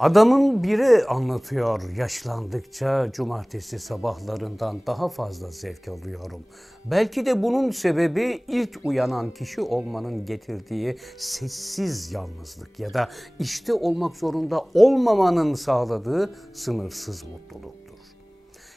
Adamın biri anlatıyor yaşlandıkça cumartesi sabahlarından daha fazla zevk alıyorum. Belki de bunun sebebi ilk uyanan kişi olmanın getirdiği sessiz yalnızlık ya da işte olmak zorunda olmamanın sağladığı sınırsız mutluluktur.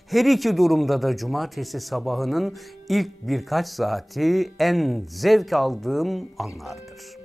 Her iki durumda da cumartesi sabahının ilk birkaç saati en zevk aldığım anlardır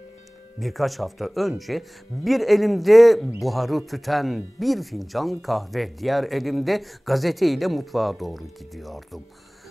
birkaç hafta önce bir elimde buharı tüten bir fincan kahve, diğer elimde gazete ile mutfağa doğru gidiyordum.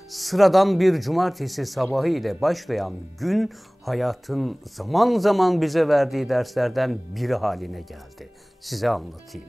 Sıradan bir cumartesi sabahı ile başlayan gün hayatın zaman zaman bize verdiği derslerden biri haline geldi. Size anlatayım.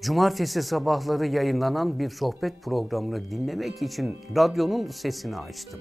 Cumartesi sabahları yayınlanan bir sohbet programını dinlemek için radyonun sesini açtım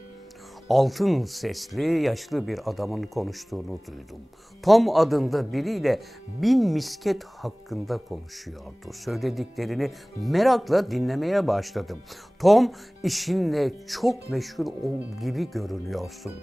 altın sesli yaşlı bir adamın konuştuğunu duydum. Tom adında biriyle bin misket hakkında konuşuyordu. Söylediklerini merakla dinlemeye başladım. Tom işinle çok meşhur ol gibi görünüyorsun.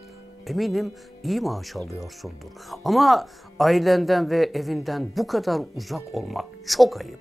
Eminim iyi maaş alıyorsundur. Ama ailenden ve evinden bu kadar uzak olmak çok ayıp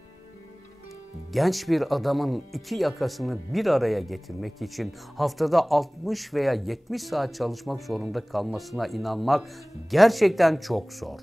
genç bir adamın iki yakasını bir araya getirmek için haftada 60 veya 70 saat çalışmak zorunda kalmasına inanmak gerçekten çok zor.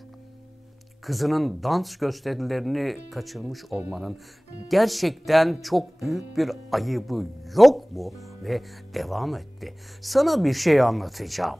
Kızının dans gösterilerini kaçırmış olmanın gerçekten çok büyük bir ayıbı yok mu? Ve devam etti. Sana bir şey anlatacağım.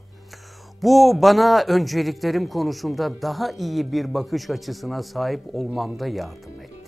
Bu bana önceliklerim konusunda daha iyi bir bakış açısına sahip olmamda yardım etti.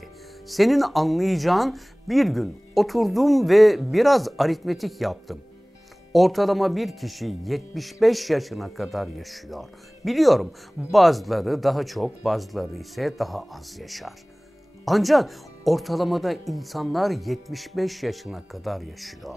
Senin anlayacağın bir gün oturdum ve biraz aritmetik yaptım. Ortalama bir kişi 75 yaşına kadar yaşıyor. Biliyorum bazıları daha çok bazıları ise daha az yaşar. Ancak ortalamada insanlar 75 yaşına kadar yaşıyor.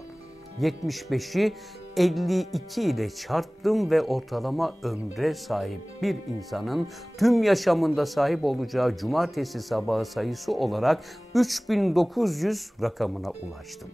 75'i 52 ile çarptım ve ortalama ömre sahip bir insanın tüm yaşamında sahip olacağı cumartesi sabahı sayısı olarak 3900 rakamına ulaştım.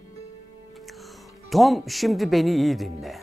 Tom şimdi beni iyi dinle.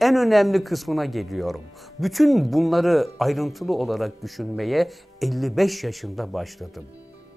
En önemli kısmına geliyorum. Bütün bunları ayrıntılı olarak düşünmeye 55 yaşında başladım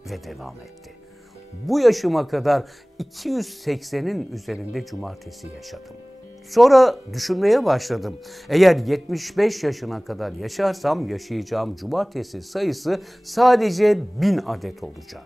ve devam etti. Bu yaşıma kadar 280'in üzerinde cumartesi yaşadım. Sonra düşünmeye başladım. Eğer 75 yaşına kadar yaşarsam yaşayacağım cumartesi sayısı sadece 1000 adet olacak.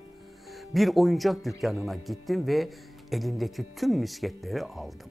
Bir oyuncak dükkanına gittim ve elindeki tüm misketleri aldım.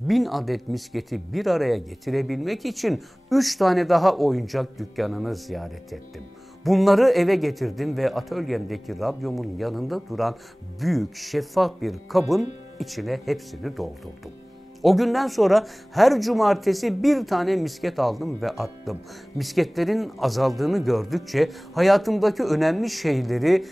Bin adet misketi bir araya getirebilmek için üç tane daha oyuncak dükkanını ziyaret ettim. Bunları eve getirdim ve atölyemdeki radyomun yanında duran büyük şeffaf bir kabın içine hepsini doldurdum. O günden sonra her cumartesi bir tane misket aldım ve attım. Misketlerin azaldığını gördükçe hayatımdaki önemli şeyleri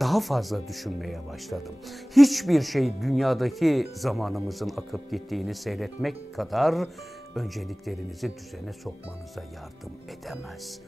daha fazla düşünmeye başladım. Hiçbir şey dünyadaki zamanımızın akıp gittiğini seyretmek kadar önceliklerinizi düzene sokmanıza yardım edemez.''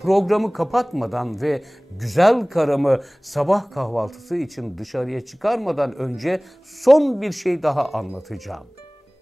programı kapatmadan ve güzel karımı sabah kahvaltısı için dışarıya çıkarmadan önce son bir şey daha anlatacağım.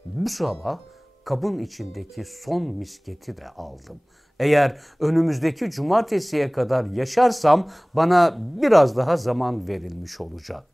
Bu sabah kabın içindeki son misketi de aldım. Eğer önümüzdeki cumartesiye kadar yaşarsam bana biraz daha zaman verilmiş olacak.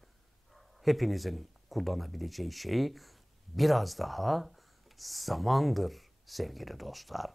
Hepinizin kullanabileceği şey biraz daha zamandır sevgili dostlar.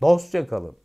Dostça kalın.